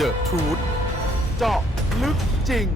The Truth เจาะลึกจริง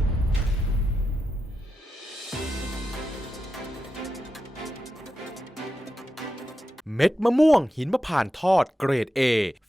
เม็ดมะม่วงหินมะผ่านทอดเกรด A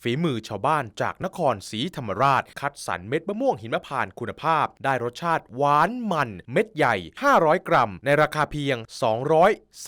ฝีมือชาวบ้านจากนครศรีธรรมราช คัดสรรเม็ดมะม่วงหินมะผ่านคุณภาพ ได้รสชาติหวานมัน เม็ดใหญ่ 500 กรัม ในราคาเพียง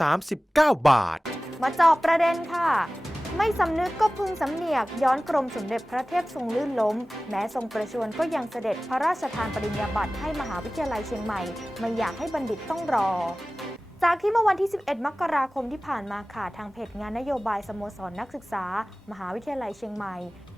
239 บาท มาเจอบประเด็นค่ะ ไม่สำนึกก็พึงสำเนียกย้อนกรมสมเด็จพระเทพทรงลื่นล้ม แม้ทรงประชวรก็ยังเสด็จพระราชทานปริญญาบัตรให้มหาวิทยาลัยเชียงใหม่ ไม่อยากให้บัณฑิตต้องรอจากที่เมื่อวันที่ 11 มกราคมที่ผ่านมาค่ะ ทางเพจงานนโยบายสโมสรนักศึกษา มหาวิทยาลัยเชียงใหม่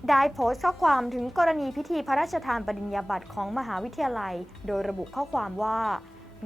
ได้โพสต์ข้อความถึงกรณีพิธีพระราชทานปริญญาบัตรของมหาวิทยาลัย โดยระบุข้อความว่า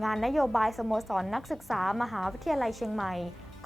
งานนโยบายสโมสรนักศึกษา มหาวิทยาลัยเชียงใหม่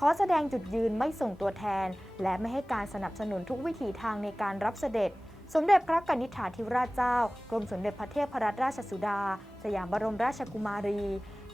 ขอแสดงจุดยืนไม่ส่งตัวแทน และไม่ให้การสนับสนุนทุกวิถีทางในการรับเสด็จ สมเด็จพระกนิษฐาธิราชเจ้ากรมสมเด็จพระเทพรัตนราชสุดา สยามบรมราชกุมารี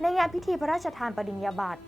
ในงานพิธีพระราชทานปริญญาบัตร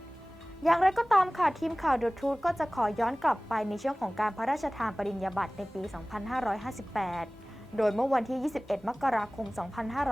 อย่างไรก็ตามค่ะทีมข่าว The Truth ก็จะขอย้อนกลับไปในช่วงของการพระราชทานปริญญาบัตรในปี 2558 โดยเมื่อวันที่ 21 มกราคม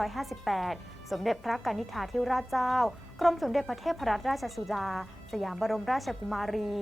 2558 สมเด็จพระกนิษฐาธิราชเจ้า กรมสมเด็จพระเทพรัตนราชสุดา สยามบรมราชกุมารี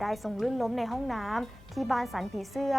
ได้ทรงลื่นล้มในห้องน้ำที่บ้านสันผีเสื้อ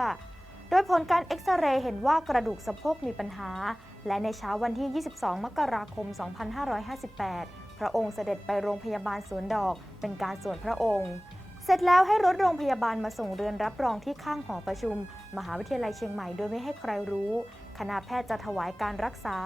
โดยผลการเอ็กซเรย์เห็นว่ากระดูกสะโพกมีปัญหา และในเช้าวันที่ 22 มกราคม 2558 พระองค์เสด็จไปโรงพยาบาลสวนดอกเป็นการส่วนพระองค์ เสร็จแล้วให้รถโรงพยาบาลมาส่งเรือนรับรองที่ข้างหอประชุม มหาวิทยาลัยเชียงใหม่โดยไม่ให้ใครรู้ คณะแพทย์จะถวายการรักษา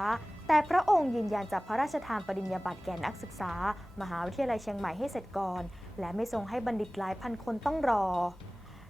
แต่พระองค์ยืนยันจะพระราชทานปริญญาบัตรแก่นักศึกษา มหาวิทยาลัยเชียงใหม่ให้เสร็จก่อน และไม่ทรงให้บัณฑิตหลายพันคนต้องรอ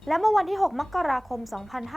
และเมื่อวันที่ 6 มกราคม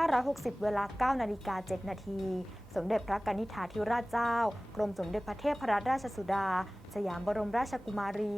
2560 เวลา 9 นาฬิกา 7 นาที สมเด็จพระกนิษฐาธิราชเจ้า กรมสมเด็จพระเทพรัตนราชสุดา สยามบรมราชกุมารี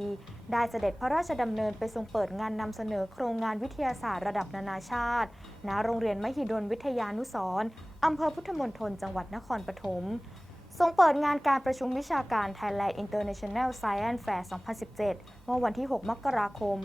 ได้เสด็จพระราชดำเนินไปทรงเปิดงานนำเสนอโครงงานวิทยาศาสตร์ระดับนานาชาติ ณ โรงเรียนมหิดลวิทยานุสรณ์อำเภอพุทธมณฑล จังหวัดนครปฐมทรงเปิดงานการประชุมวิชาการ Thailand International Science Fair 2017 เมื่อวันที่ 6 มกราคม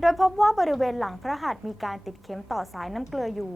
โดยพบว่าบริเวณหลังพระหัตถ์มีการติดเข็มต่อสายน้ำเกลืออยู่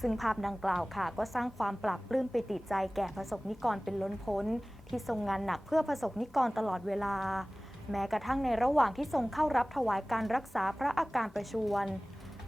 ซึ่งภาพดังกล่าวค่ะ ก็สร้างความปรับปลื้มปิติใจแก่ประสบนิกรเป็นล้นพ้น ที่ทรงงานหนักเพื่อประสบนิกรตลอดเวลา แม้กระทั่งในระหว่างที่ทรงเข้ารับถวายการรักษาพระอาการประชวร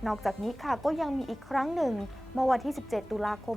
นอกจากนี้ค่ะก็ยังมีอีกครั้งหนึ่งเมื่อวันที่ 17 ตุลาคม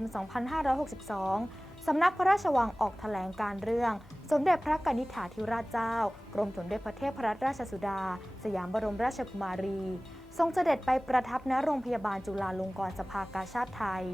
2562 สำนักพระราชวังออกแถลงการเรื่อง สมเด็จพระกนิษฐาธิราชเจ้า กรมสมเด็จพระเทพรัตนราชสุดา สยามบรมราชกุมารี ทรงเสด็จไปประทับณโรงพยาบาลจุฬาลงกรณ์สภากาชาติไทย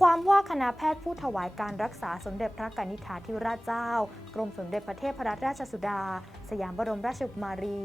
ความว่าคณะแพทย์ผู้ถวายการรักษาสมเด็จพระกนิษฐาธิราชเจ้า กรมสมเด็จพระเทพรัตนราชสุดา สยามบรมราชกุมารี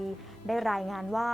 ได้รายงานว่า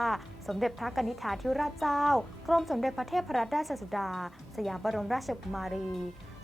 สมเด็จพระกนิษฐาธิราชเจ้า กรมสมเด็จพระเทพรัตนราชสุดา สยามบรมราชกุมารี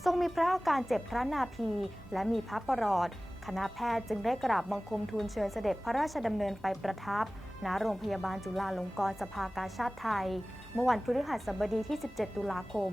ทรงมีพระอาการเจ็บพระนาภีและมีพระประหลอด คณะแพทย์จึงได้กราบบังคมทูลเชิญเสด็จพระราชดำเนินไปประทับ ณ โรงพยาบาลจุฬาลงกรณ์สภากาชาติไทย เมื่อวันพฤหัสบดีที่ 17 ตุลาคม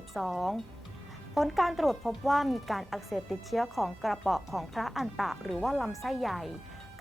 2562ผลการตรวจพบว่ามีการอักเสบติดเชื้อของกระเปาะของพระอันตะหรือว่าลำไส้ใหญ่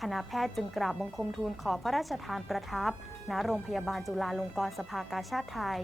คณะแพทย์จึงกราบบังคมทูลขอพระราชทานประทับ ณ โรงพยาบาลจุฬาลงกรณ์สภากาชาติไทย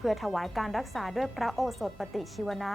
เพื่อถวายการรักษาด้วยพระโอสถปฏิชีวนะ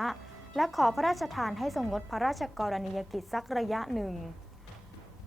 และขอพระราชทานให้ทรงงดพระราชกรณียกิจสักระยะหนึ่ง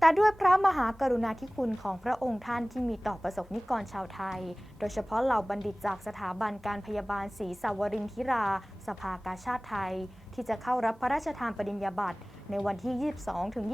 แต่ด้วยพระมหากรุณาธิคุณของพระองค์ท่านที่มีต่อประสบนิกรชาวไทย โดยเฉพาะเหล่าบัณฑิตจากสถาบันการพยาบาลศรีสาวรินทิรา สภากาชาติไทย ที่จะเข้ารับพระราชทานปริญญาบัตรในวันที่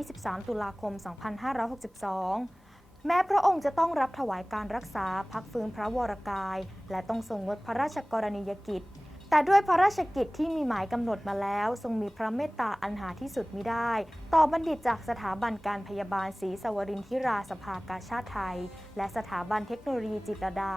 22-23 ตุลาคม 2562 แม้พระองค์จะต้องรับถวายการรักษาพักฟื้นพระวรกาย และต้องทรงงดพระราชกรณียกิจ แต่ด้วยพระราชกิจที่มีหมายกำหนดมาแล้ว ทรงมีพระเมตตาอันหาที่สุดมิได้ ต่อบัณฑิตจากสถาบันการพยาบาลศรีสวรินทิราสภากาชาติไทย และสถาบันเทคโนโลยีจิตรดา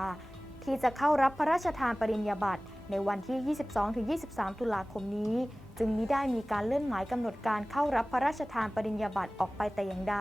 ที่จะเข้ารับพระราชทานปริญญาบัตรในวันที่ 22-23 ตุลาคมนี้ จึงมิได้มีการเลื่อนหมายกำหนดการเข้ารับพระราชทานปริญญาบัตรออกไปแต่อย่างใด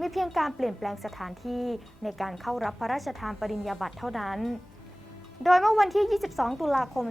มีเพียงการเปลี่ยนแปลงสถานที่ในการเข้ารับพระราชทานปริญญาบัตรเท่านั้น โดยเมื่อวันที่ 22 ตุลาคม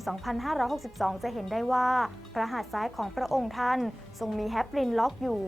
2562 จะเห็นได้ว่าพระหัตถ์ซ้ายของพระองค์ท่านทรงมีแฮปลินล็อกอยู่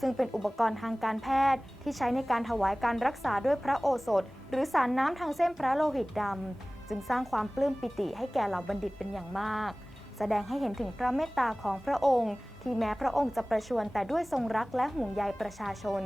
ซึ่งเป็นอุปกรณ์ทางการแพทย์ที่ใช้ในการถวายการรักษาด้วยพระโอสถ หรือสารน้ำทางเส้นพระโลหิตดำจึงสร้างความปลื้มปิติให้แก่เหล่าบัณฑิตเป็นอย่างมาก แสดงให้เห็นถึงพระเมตตาของพระองค์ ที่แม้พระองค์จะประชวรแต่ด้วยทรงรักและห่วงใยประชาชน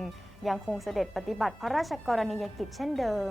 ยังคงเสด็จปฏิบัติพระราชกรณียกิจเช่นเดิม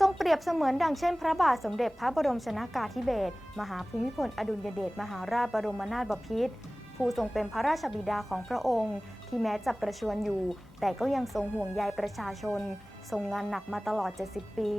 ทรงเปรียบเสมือนดังเช่น พระบาทสมเด็จพระบรมชนากาธิเบศรมหาภูมิพลอดุลยเดชมหาราชบรมนาถบพิตรผู้ทรงเป็นพระราชบิดาของพระองค์ ที่แม้จะประชวรอยู่ แต่ก็ยังทรงห่วงใยประชาชน ทรงงานหนักมาตลอด 70 ปี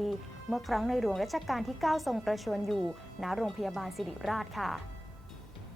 เมื่อครั้งในหลวงรัชกาลที่ 9 ทรงประชวรอยู่ณโรงพยาบาลสิริราชค่ะ